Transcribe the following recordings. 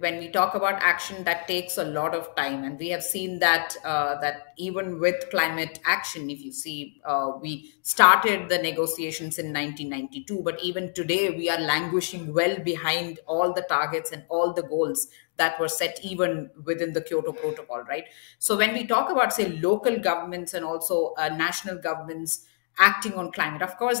when we talk about action, that takes a lot of time, and we have seen that uh, that even with climate action, if you see, uh, we started the negotiations in 1992, but even today we are languishing well behind all the targets and all the goals that were set even within the Kyoto Protocol, right? So when we talk about say local governments and also uh, national governments acting on climate. Of course,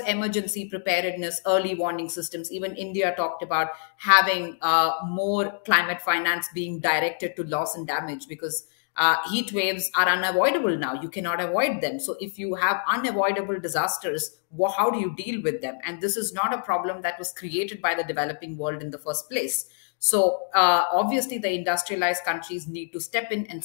emergency preparedness, early warning systems. Even India talked about having uh, more climate finance being directed to loss and damage because uh, heat waves are unavoidable now. You cannot avoid them. So, if you have unavoidable disasters, well, how do you deal with them? And this is not a problem that was created by the developing world in the first place. So, uh, obviously, the industrialized countries need to step in and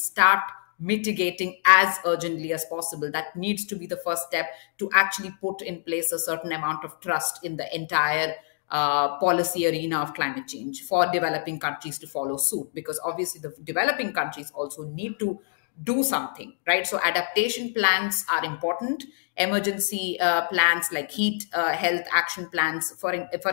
start mitigating as urgently as possible. That needs to be the first step to actually put in place a certain amount of trust in the entire uh, policy arena of climate change for developing countries to follow suit. Because obviously, the developing countries also need to do something, right? So, adaptation plans are important. Emergency uh, plans like heat uh, health action plans, for, for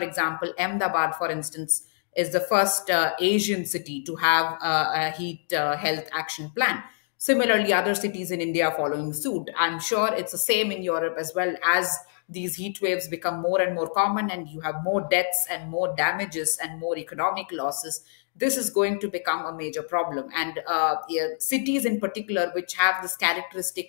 example, Ahmedabad, for instance, is the first uh, Asian city to have a heat uh, health action plan Similarly, other cities in India are following suit. I'm sure it's the same in Europe as well as these heat waves become more and more common and you have more deaths and more damages and more economic losses this is going to become a major problem and uh, yeah, cities in particular which have this characteristic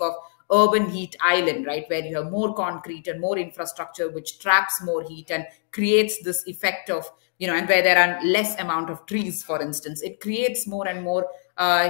of urban heat island right where you have more concrete and more infrastructure which traps more heat and creates this effect of you know and where there are less amount of trees for instance it creates more and more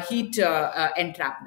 heat uh, uh, entrapment